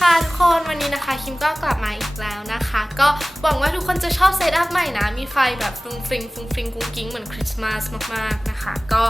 ค่ะทุกคนวันนี้นะคะคิมก็กลับมาอีกแล้วนะคะ ก็หวังว่าทุกคนจะชอบเซตอัพใหม่นะ มีไฟแบบฟรุงฟริงฟรุงฟริงกุ้งกิ้งเหมือนคริสต์มาสมากๆนะคะ ก็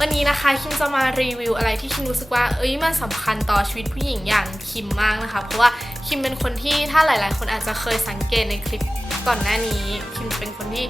วันนี้นะคะคิมจะมารีวิวอะไรที่คิมรู้สึกว่า เอ้ยมันสำคัญต่อชีวิตผู้หญิงอย่างคิมมากนะคะ เพราะว่าคิมเป็นคนที่ถ้าหลาย ๆ คนอาจจะเคยสังเกตในคลิปก่อนหน้านี้คิมเป็นคนที่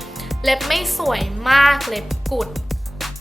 เล็บไม่สวยมากเล็บกุด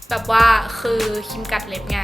แบบว่าคือคิมกัดเล็บไง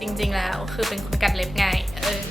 จริง ๆ แล้ว คือเป็นคนกัดเล็บไงเออ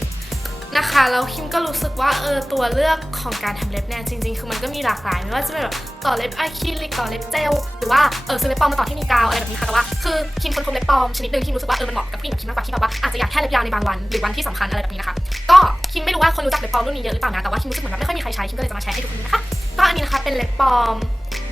นะคะแล้วคิมก็รู้สึกว่าเออตัวเลือกของการทำเล็บเนี่ยจริงๆ คือมันก็มีหลากหลายไม่ว่าจะเป็นแบบต่อเล็บอะคริลิกต่อเล็บเจลหรือว่าเออซื้อเล็บปลอมมาต่อที่มีกาวอะไรแบบนี้ค่ะแต่ว่าคือคิมคนพบเล็บปลอมชนิดหนึ่งที่รู้สึกว่าเออมันเหมาะกับผู้หญิงแบบคิมมากกว่าที่แบบว่าอาจจะอยากแค่เล็บยาวในบางวันหรือวันที่สำคัญอะไรแบบนี้นะคะก็คิมไม่รู้ว่าคนรู้จักเล็บปลอมรุ่นนี้เยอะหรือเปล่านะแต่ว่าคิมรู้สึกเหมือนแบบไม่ค่อยมีใครใช้คิมก็เลยจะมาแชร์ให้ทุกคนดูนะคะก็อันนี้นะคะเป็นเล็บปลอม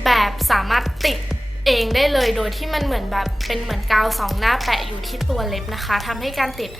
แบบสามารถติดเองได้เลยโดยที่มันเหมือนแบบเป็นเหมือนกาวสองหน้าแปะอยู่ที่ตัวเล็บนะคะทำให้การติด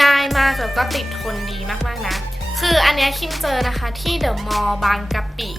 ง่ายมากแล้วก็ติดทนดีมากๆนะ คืออันเนี้ยคิมเจอนะคะที่เดอะมอลล์บางกะปิ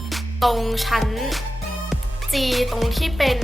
ตรงชั้นจีตรงที่เป็น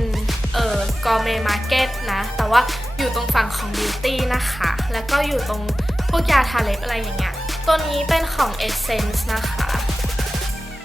เอ่อกอเมมาร์เก็ตนะ แต่ว่าอยู่ตรงฝั่งของบิวตี้นะคะ แล้วก็อยู่ตรงพวกยาทาเล็บอะไรอย่างเงี้ย ตัวนี้เป็นของ Essence นะคะ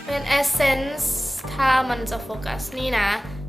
เป็น Essence ถ้ามันจะโฟกัสนี่นะ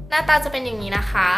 หน้าตาจะเป็นอย่างนี้นะคะ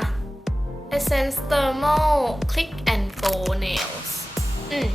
Essence Thermal Click and Go Nails อืม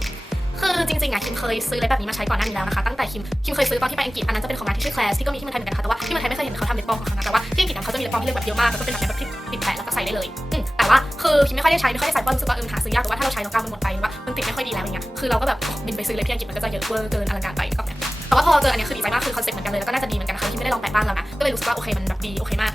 คือจริงๆอะคิมเคยซื้ออะไรแบบนี้มาใช้ก่อนหน้านี้แล้วนะคะตั้งแต่คิมคิมเคยซื้อตอนที่ไปอังกฤษอันนั้นจะเป็นของร้านที่ชื่อ Class ที่ก็มีที่เมืองไทยเหมือนกันค่ะแต่ว่าที่เมืองไทยไม่เคยเห็นเขาทำเล็บปลอมของเขานะแต่ว่าที่อังกฤษเขาจะมีเล็บปลอมที่เลือกแบบเยอะมากแล้วก็เป็นแบบแบบที่ติดแปะแล้วก็ใส่ได้เลยอืมแต่ว่าคือคิมไม่ค่อยได้ใช้ไม่ค่อยได้ใส่เพราะรู้สึกว่าเออหาซื้อยากแต่ว่าถ้าเราใช้แล้วกาวมันหมดไปหรือว่ามันติดไม่ค่อยดีแล้วอย่างเงี้ยคือเราก็แบบบินไปซื้อเลยที่อังกฤษมันก็จะเยอะเวอร์เกินอลังการไปก็แบบแต่ว่าพอเจออันนี้คือดีใจมากคือคอนเซ็ปต์เหมือนกันเลยแล้วก็น่าจะดีเหมือนกันนะคะที่ไม่ได้ลองแปะบ้างแล้วนะก็เลยรู้สึกว่าโอเคมันแบบดีโอเคมาก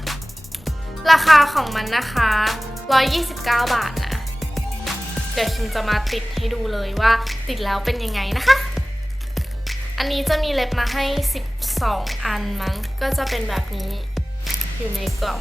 ราคาของมันนะคะ 129 บาทนะ เดี๋ยวคิมจะมาติดให้ดูเลยว่าติดแล้วเป็นยังไงนะคะ อันนี้จะมีเล็บมาให้ 12 อันมั้ง ก็จะเป็นแบบนี้อยู่ในกล่อง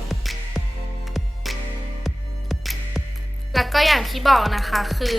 แล้วก็อย่างที่บอกนะคะคือ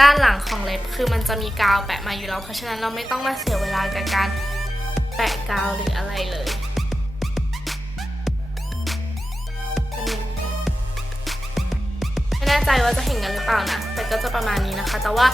ด้านหลังของเล็บคือมันจะมีกาวแปะมาอยู่แล้ว เพราะฉะนั้นเราไม่ต้องมาเสียเวลากับการแปะกาวหรืออะไรเลย ใจว่าจะเห็นกันหรือเปล่านะแต่ก็จะประมาณนี้นะคะ แต่ว่า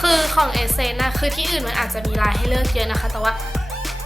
คือของเอเซนนะคือที่อื่นมันอาจจะมีลายให้เลือกเยอะนะคะ แต่ว่า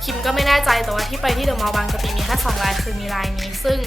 คิมก็ไม่แน่ใจแต่ว่าที่ไปที่เดอะมอลล์บางกะปิมีแค่สองลายคือมีลายนี้ ซึ่ง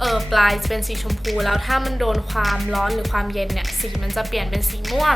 เออปลายจะเป็นสีชมพู แล้วถ้ามันโดนความร้อนหรือความเย็นเนี่ยสีมันจะเปลี่ยนเป็นสีม่วง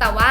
แต่ว่า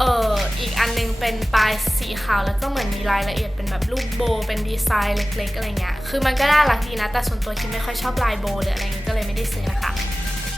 เอออีกอันนึงเป็นปลายสีขาวแล้วก็เหมือนมีรายละเอียดเป็นแบบรูปโบว์เป็นดีไซน์เล็กๆอะไรเงี้ย คือมันก็น่ารักดีนะ แต่ส่วนตัวคิมไม่ค่อยชอบลายโบว์หรืออะไรเงี้ยก็เลยไม่ได้ซื้อนะคะ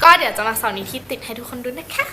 ก็เดี๋ยวจะมาสอนวิธีติดให้ทุกคนดูนะคะ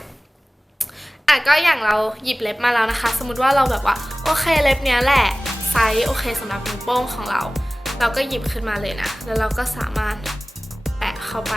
อะก็อย่างเราหยิบเล็บมาแล้วนะคะ สมมติว่าเราแบบว่าโอเคเล็บเนี้ยแหละไซส์โอเคสำหรับนิ้วโป้งของเรา เราก็หยิบขึ้นมาเลยนะ แล้วเราก็สามารถแปะเข้าไป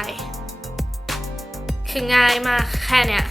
คือง่ายมากแค่เนี้ย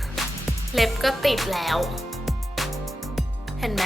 เล็บก็ติดแล้ว เห็นไหม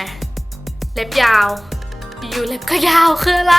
เล็บยาว อยู่เล็บก็ยาวคืออะไร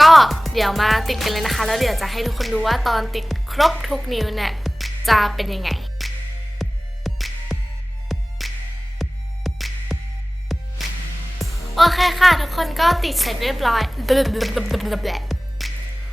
ก็เดี๋ยวมาติดกันเลยนะคะ แล้วเดี๋ยวจะให้ทุกคนดูว่าตอนติด รบทุกนิ้วเนี่ยจะเป็นยังไง โอเคค่ะทุกคนก็ติดเสร็จเรียบร้อย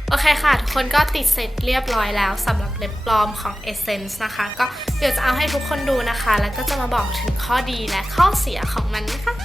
โอเคค่ะ ทุกคนก็ติดเสร็จเรียบร้อยแล้วสำหรับเล็บปลอมของ Essence นะคะ ก็เดี๋ยวจะเอาให้ทุกคนดูนะคะ แล้วก็จะมาบอกถึงข้อดีและข้อเสียของมันนะคะ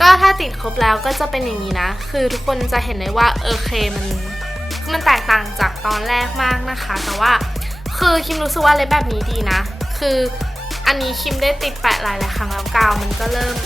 ก็ถ้าติดครบแล้วก็จะเป็นอย่างนี้นะ คือทุกคนจะเห็นได้ว่าเออเคมัน คือมันแตกต่างจากตอนแรกมากนะคะ แต่ว่าคือคิมรู้สึกว่าเล็บแบบนี้ดีนะ คืออันนี้คิมได้ติดแปะหลายๆครั้งแล้วกาวมันก็เริ่ม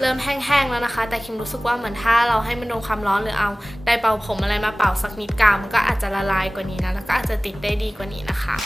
เริ่มแห้งๆแล้วนะคะ แต่คิมรู้สึกว่าเหมือนถ้าเราให้มันโดนความร้อนหรือเอาไดเป่าผมอะไรมาเป่าสักนิดกาวมันก็อาจจะละลายกว่านี้นะแล้วก็อาจจะติดได้ดีกว่านี้นะคะ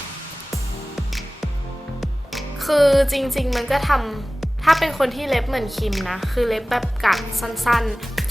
คือจริงๆมันก็ทำถ้าเป็นคนที่เล็บเหมือนคิมนะ คือเล็บแบบกัดสั้นๆ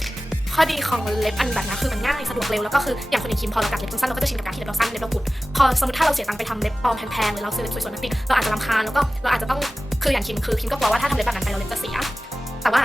ข้อดีของเล็บอันแบบนี้คือมันง่ายสะดวกเร็วแล้วก็คืออย่างคนอย่างคิมพอเรากัดเล็บสั้นเราก็จะชินกับการที่เล็บเราสั้นเล็บเรากุดพอสมมติถ้าเราเสียตังค์ไปทำเล็บปลอมแพงๆหรือเราซื้อเล็บสวยๆมาติดเราอาจจะรำคาญแล้วก็เราอาจจะต้องคืออย่างคิมคือคิมก็กลัวว่าถ้าทำเล็บแบบนั้นไปเราเล็บจะเสีย แต่ว่า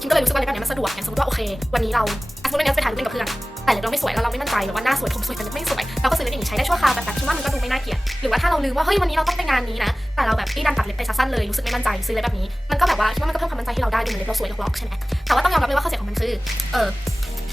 คิมก็เลยรู้สึกว่าเล็บแบบนี้มันสะดวกอย่างสมมติว่าโอเค วันนี้เราสมมติวันนี้ไปถ่ายรูปเล่นกับเพื่อนแต่เล็บเราไม่สวยแล้วเราไม่มั่นใจหรือว่าหน้าสวยผมสวยแต่เล็บไม่สวยเราก็ซื้อเล็บอย่างนี้ใช้ได้ชั่วคราวแบบคิดว่ามันก็ดูไม่น่าเกลียดหรือว่าถ้าเราลืมว่าเฮ้ยวันนี้เราต้องไปงานนี้นะแต่เราแบบที่ดันตัดเล็บไปสั้นเลยรู้สึกไม่มั่นใจซื้อเล็บแบบนี้มันก็แบบว่าคิดว่ามันก็เพิ่มความมั่นใจให้เราได้ดูเหมือนเล็บเราสวยล็อกๆใช่ไหม แต่ว่าต้องยอมรับเลยว่าข้อเสียของมันคือ เออ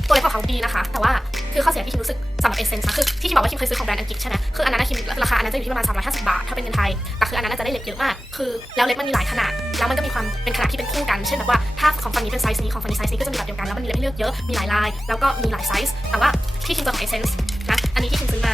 ตัวเล็บของเขาดีนะคะ แต่ว่าคือข้อเสียที่คิมรู้สึกสำหรับเอเซนส์นะคือที่คิมบอกว่าคิมเคยซื้อของแบรนด์อังกฤษใช่ไหมคืออันนั้นนะคิมราคาอันนั้นจะอยู่ที่ประมาณ 350 บาท ถ้าเป็นเงินไทย แต่คืออันนั้นจะได้เล็บเยอะมาก คือแล้วเล็บมันมีหลายขนาด แล้วมันก็มีความเป็นขนาดที่เป็นคู่กัน เช่นแบบว่าถ้าของฝั่งนี้เป็นไซส์นี้ ของฝั่งนี้ไซส์นี้ก็จะมีแบบเดียวกัน แล้วมันมีเล็บให้เลือกเยอะ มีหลายลาย แล้วก็มีหลายไซส์ แต่ว่าที่คิมเจอของ Essence นะ อันนี้ที่คิมซื้อมา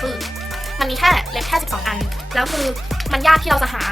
คือมันมีแค่เล็บแค่ 12 อัน แล้วคือมันยากที่เราจะหา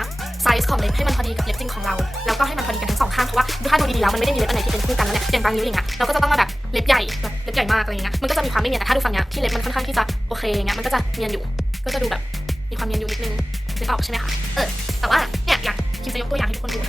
ไซส์ของเล็บให้มันพอดีกับเล็บจริงของเรา แล้วก็ให้มันพอดีกันทั้งสองข้างเพราะว่าถ้าดูดีๆแล้วมันไม่ได้มีเล็บอันไหนที่เป็นคู่กันแล้วเนี่ยอย่างบางนิ้วอย่างเงี้ยเราก็จะต้องมาแบบเล็บใหญ่แบบเล็บใหญ่มากอะไรอย่างเงี้ยมันก็จะมีความไม่เนียนแต่ถ้าดูฝั่งเนี้ยที่เล็บมันค่อนข้างที่จะโอเคอย่างเงี้ยมันก็จะเนียนอยู่ ก็จะดูแบบมีความเนียนอยู่นิดนึงนึกออกใช่ไหมคะเออแต่ว่าเนี่ยอย่างคิมจะยกตัวอย่างให้ทุกคนดู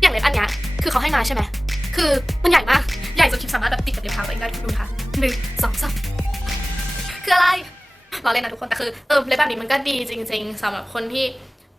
อย่างเล็บอันเนี้ยคือเขาให้มาใช่ไหมคือมันใหญ่มากใหญ่จนคิมสามารถแบบติดกับเล็บเท้าตัวเองได้ดูนะคะหนึ่งสองสามคืออะไรเราเล่นนะทุกคนแต่คือเออเล็บแบบนี้มันก็ดีจริง ๆสำหรับคนที่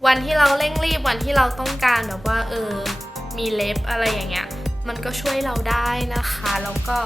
วันที่เราเร่งรีบวันที่เราต้องการแบบว่าเออมีเล็บอะไรอย่างเงี้ย มันก็ช่วยเราได้นะคะแล้วก็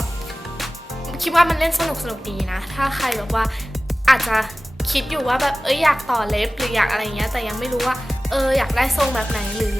คิดว่ามันเล่นสนุกสนุกดีนะ ถ้าใครแบบว่าอาจจะคิดอยู่ว่าแบบเอ้ยอยากต่อเล็บหรืออยากอะไรเงี้ย แต่ยังไม่รู้ว่า เอออยากได้ทรงแบบไหนหรือ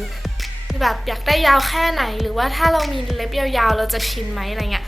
แบบอยากได้ยาวแค่ไหน หรือว่าถ้าเรามีเล็บยาวๆ เราจะชินไหมอะไรเงี้ย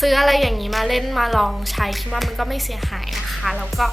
ซื้ออะไรอย่างนี้มาเล่นมาลองใช้คิดว่ามันก็ไม่เสียหายนะคะ แล้วก็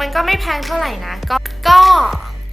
มันก็ไม่แพงเท่าไหร่นะ ก็ก็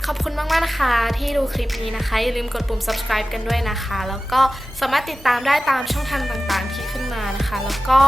ขอบคุณมากๆนะคะ ที่ดูคลิปนี้นะคะ อย่าลืมกดปุ่ม subscribe กันด้วยนะคะ แล้วก็สามารถติดตามได้ตามช่องทางต่างๆที่ขึ้นมานะคะ แล้วก็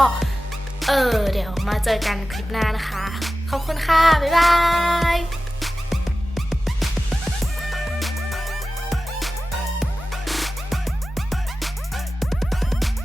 เออเดี๋ยวมาเจอกันคลิปหน้านะคะ ขอบคุณค่ะ บ๊ายบาย